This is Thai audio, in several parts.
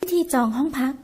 วิธีจองห้องพัก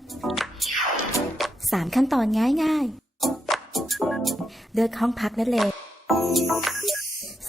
3 ขั้นตอนง่ายๆ เลือกห้องพักและเลข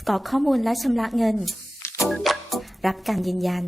กรอกข้อมูลและชำระเงิน รับการยืนยัน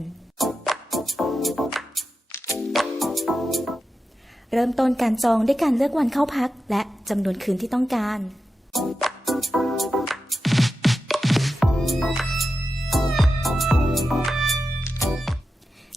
เริ่มต้นการจองด้วยการเลือกวันเข้าพักและจำนวนคืนที่ต้องการ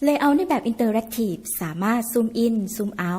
เลเยอร์ในแบบอินเตอร์แอคทีฟสามารถซูมอินซูมเอา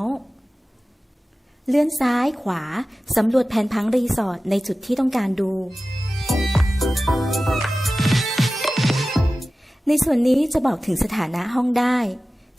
เลื่อนซ้ายขวา สำรวจแผนพังรีสอร์ทในจุดที่ต้องการดู ในส่วนนี้จะบอกถึงสถานะห้องได้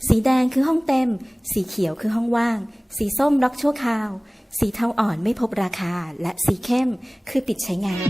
สีแดงคือห้องเต็ม สีเขียวคือห้องว่าง สีส้มล็อกชั่วคราว สีเทาอ่อนไม่พบราคา และสีเข้มคือปิดใช้งาน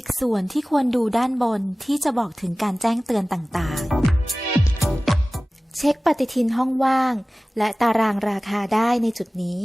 อีกส่วนที่ควรดูด้านบนที่จะบอกถึงการแจ้งเตือนต่างๆ เช็คปฏิทินห้องว่าง และตารางราคาได้ในจุดนี้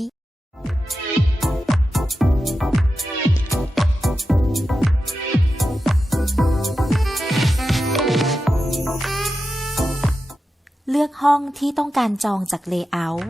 เลือกห้องที่ต้องการจองจากเลเยอร์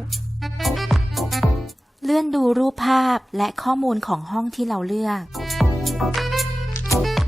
เลื่อนดูรูปภาพและข้อมูลของห้องที่เราเลือก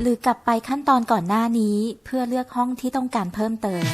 รือกลับไปขั้นตอนก่อนหน้านี้เพื่อเลือกห้องที่ต้องการเพิ่มเติม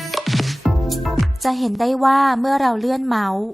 จะเห็นได้ว่าเมื่อเราเลื่อนเมาส์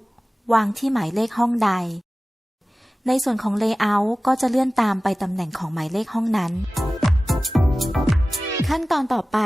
วางที่หมายเลขห้องใด ในส่วนของ Layout ก็จะเลื่อนตามไปตำแหน่งของหมายเลขห้องนั้น ขั้นตอนต่อไป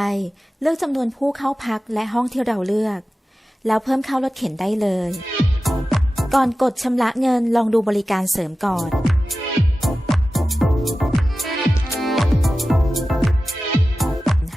เลือกจำนวนผู้เข้าพักและห้องที่เราเลือก แล้วเพิ่มเข้ารถเข็นได้เลย ก่อนกดชำระเงินลองดูบริการเสริมก่อน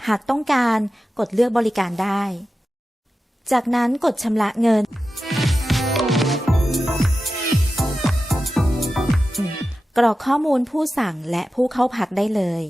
หากต้องการกดเลือกบริการได้ จากนั้นกดชำระเงิน กรอกข้อมูลผู้สั่งและผู้เข้าพักได้เลย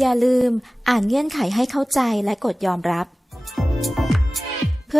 อย่าลืมอ่านเงื่อนไขให้เข้าใจและกดยอมรับ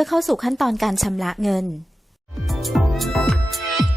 พื่อเข้าสู่ขั้นตอนการชำระเงิน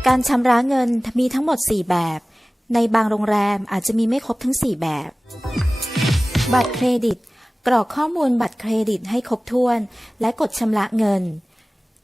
การชำระเงินมีทั้งหมด 4 แบบ ในบางโรงแรมอาจจะมีไม่ครบทั้ง 4 แบบ บัตรเครดิต กรอกข้อมูลบัตรเครดิตให้ครบถ้วน และกดชำระเงิน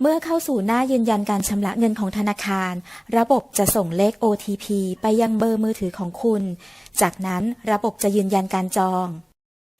เมื่อเข้าสู่หน้ายืนยันการชำระเงินของธนาคาร ระบบจะส่งเลข OTP ไปยังเบอร์มือถือของคุณ จากนั้นระบบจะยืนยันการจอง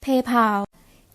PayPal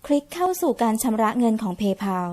คลิกเข้าสู่การชำระเงินของ PayPal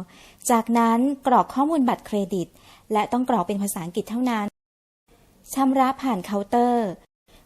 จากนั้นกรอกข้อมูลบัตรเครดิต และต้องกรอกเป็นภาษาอังกฤษเท่านั้นชำระผ่านเคาน์เตอร์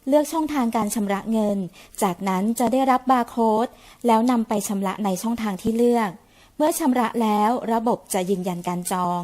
เลือกช่องทางการชำระเงิน จากนั้นจะได้รับบาร์โค้ดแล้วนำไปชำระในช่องทางที่เลือก เมื่อชำระแล้วระบบจะยืนยันการจอง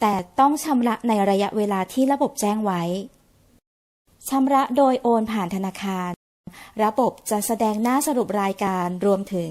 แต่ต้องชำระในระยะเวลาที่ระบบแจ้งไว้ชำระโดยโอนผ่านธนาคาร ระบบจะแสดงหน้าสรุปรายการรวมถึง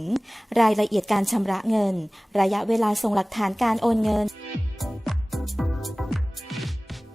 รายละเอียดการชำระเงิน ระยะเวลาส่งหลักฐานการโอนเงิน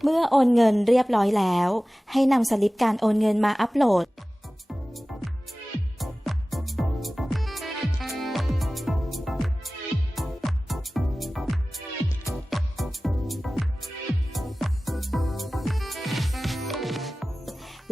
เมื่อโอนเงินเรียบร้อยแล้ว ให้นำสลิปการโอนเงินมาอัปโหลด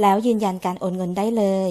แล้วยืนยันการโอนเงินได้เลย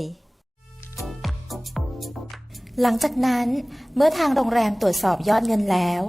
หลังจากนั้นเมื่อทางโรงแรมตรวจสอบยอดเงินแล้ว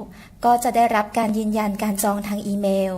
ก็จะได้รับการยืนยันการจองทางอีเมล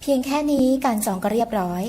เพียงแค่นี้การจองก็เรียบร้อย